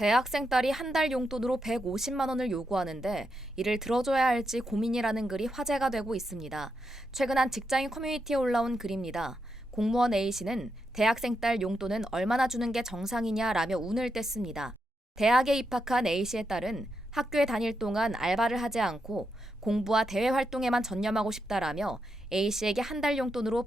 대학생 딸이 한 달 용돈으로 150만 원을 요구하는데 이를 들어줘야 할지 고민이라는 글이 화제가 되고 있습니다. 최근 한 직장인 커뮤니티에 올라온 글입니다. 공무원 A씨는 대학생 딸 용돈은 얼마나 주는 게 정상이냐라며 운을 뗐습니다. 대학에 입학한 A씨의 딸은 학교에 다닐 동안 알바를 하지 않고 공부와 대외 활동에만 전념하고 싶다라며 A씨에게 한 달 용돈으로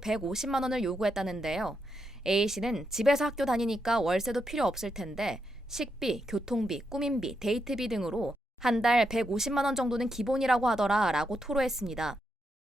150만 원을 요구했다는데요. A씨는 집에서 학교 다니니까 월세도 필요 없을 텐데 식비, 교통비, 꾸민비, 데이트비 등으로 한 달 150만 원 정도는 기본이라고 하더라 라고 토로했습니다.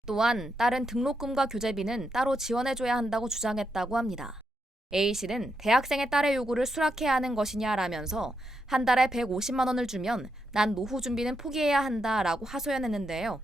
또한 딸은 등록금과 교재비는 따로 지원해줘야 한다고 주장했다고 합니다. A씨는 대학생의 딸의 요구를 수락해야 하는 것이냐라면서 한 달에 150만 원을 주면 난 노후 준비는 포기해야 한다라고 하소연했는데요.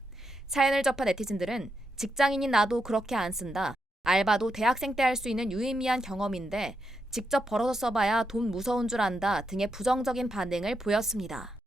사연을 접한 네티즌들은 직장인인 나도 그렇게 안 쓴다. 알바도 대학생 때 할 수 있는 유의미한 경험인데 직접 벌어서 써봐야 돈 무서운 줄 안다 등의 부정적인 반응을 보였습니다.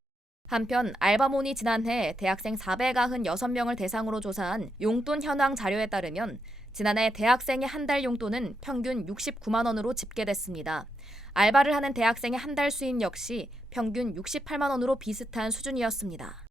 한편 알바몬이 지난해 대학생 496명을 대상으로 조사한 용돈 현황 자료에 따르면 지난해 대학생의 한 달 용돈은 평균 69만 원으로 집계됐습니다. 알바를 하는 대학생의 한 달 수입 역시 평균 68만 원으로 비슷한 수준이었습니다.